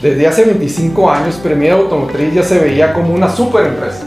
Desde hace 25 años, Premier Automotriz ya se veía como una super empresa.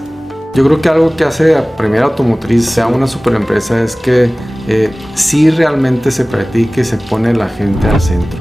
Yo creo que algo que hace a Premier Automotriz sea una super empresa es que eh, sí realmente se practica y se pone la gente al centro.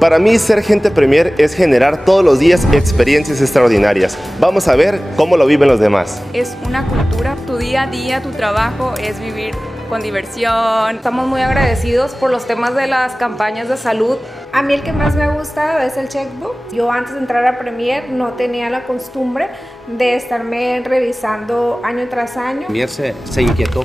Para mí ser gente Premier es generar todos los días experiencias extraordinarias. Vamos a ver cómo lo viven los demás. Es una cultura, tu día a día, tu trabajo es vivir con diversión. Estamos muy agradecidos por los temas de las campañas de salud. A mí el que más me ha gustado es el checkbook. Yo antes de entrar a Premier no tenía la costumbre de estarme revisando año tras año. Premier se, se inquietó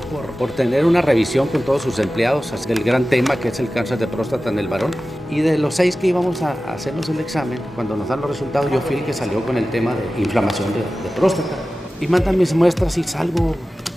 por, por, tener una revisión con todos sus empleados del gran tema que es el cáncer de próstata en el varón. Y de los seis que íbamos a, hacernos el examen, cuando nos dan los resultados, yo fui el que salió con el tema de inflamación de, de próstata. Y mandan mis muestras y salgo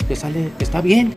que sale, que está bien.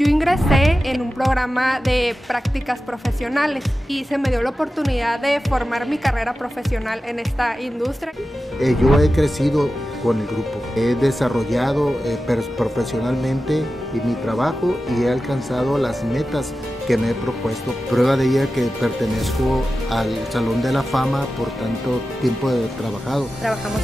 Yo ingresé en un programa de prácticas profesionales y se me dio la oportunidad de formar mi carrera profesional en esta industria. Eh, yo he crecido con el grupo, he desarrollado eh, profesionalmente mi trabajo y he alcanzado las metas que me he propuesto. Prueba de ella que pertenezco al Salón de la Fama por tanto tiempo de trabajado. Trabajamos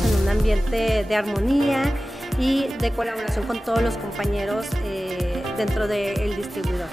en un ambiente de armonía y de colaboración con todos los compañeros eh, dentro del distribuidor.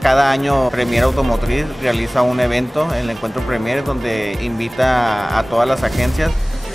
Cada año Premier Automotriz realiza un evento, el Encuentro Premier, donde invita a todas las agencias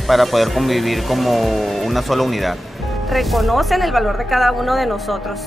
para poder convivir como una sola unidad. Reconocen el valor de cada uno de nosotros.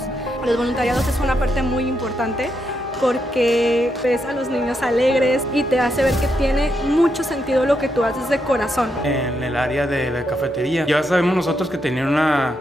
Los voluntariados es una parte muy importante porque ves a los niños alegres y te hace ver que tiene mucho sentido lo que tú haces de corazón. En el área de la cafetería, ya sabemos nosotros que tenía una,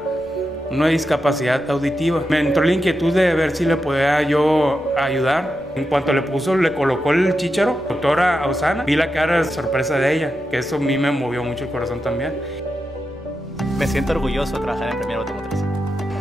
una discapacidad auditiva. Me entró la inquietud de ver si le podía yo ayudar. En cuanto le puso, le colocó el chicharo, doctora Osana, vi la cara de sorpresa de ella, que eso a mí me movió mucho el corazón también. Me siento orgulloso de trabajar en Premier Automotriz.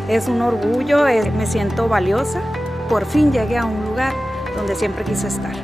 Es un orgullo, me siento valiosa por fin llegué a un lugar donde siempre quise estar.